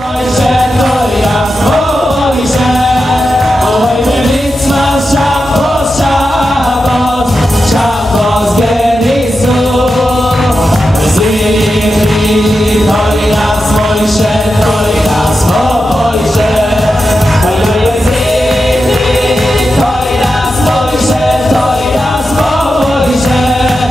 Mojże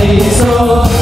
so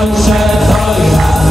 Once and